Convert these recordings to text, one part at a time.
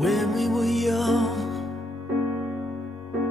When we were young,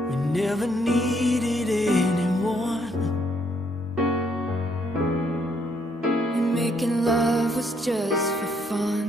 we never needed anyone. And making love was just for fun.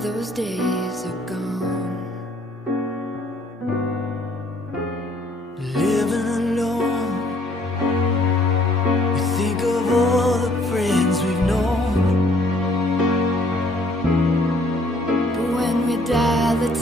Those days are gone.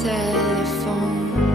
telephone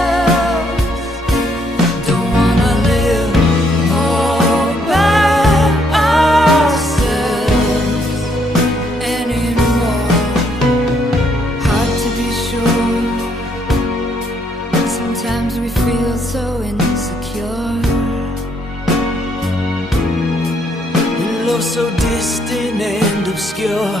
so distant and obscure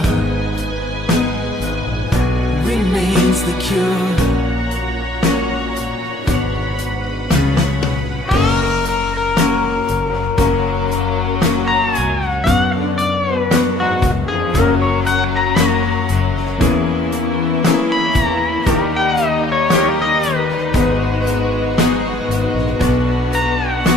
remains the cure.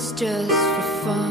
just for fun.